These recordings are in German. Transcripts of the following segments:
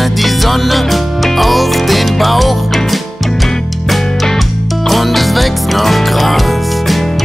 mir die Sonne auf den Bauch und es wächst noch Gras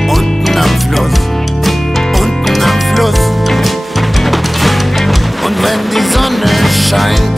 unten am Fluss, unten am Fluss. Und wenn die Sonne scheint,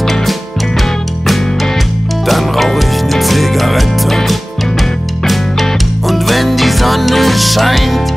dann rauche ich eine Zigarette. Und wenn die Sonne scheint,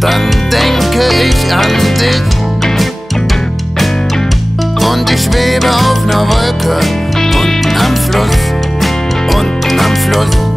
dann denke ich an dich. Schwebe auf ner Wolke, unten am Fluss, unten am Fluss.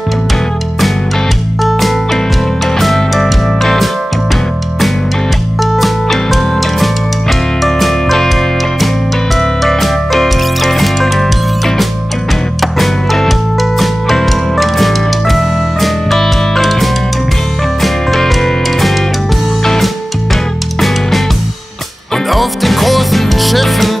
Auf den großen Schiffen,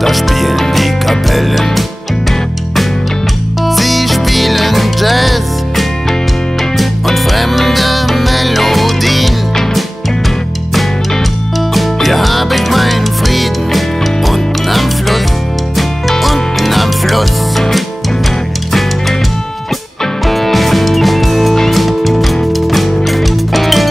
da spielen die Kapellen.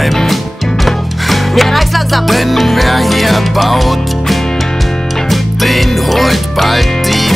bleiben. Ja, langsam. Denn wer hier baut, den holt bald die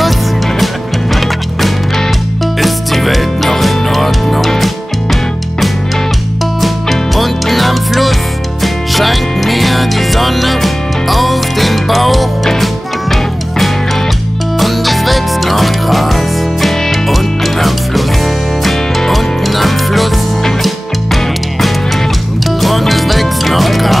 knock out.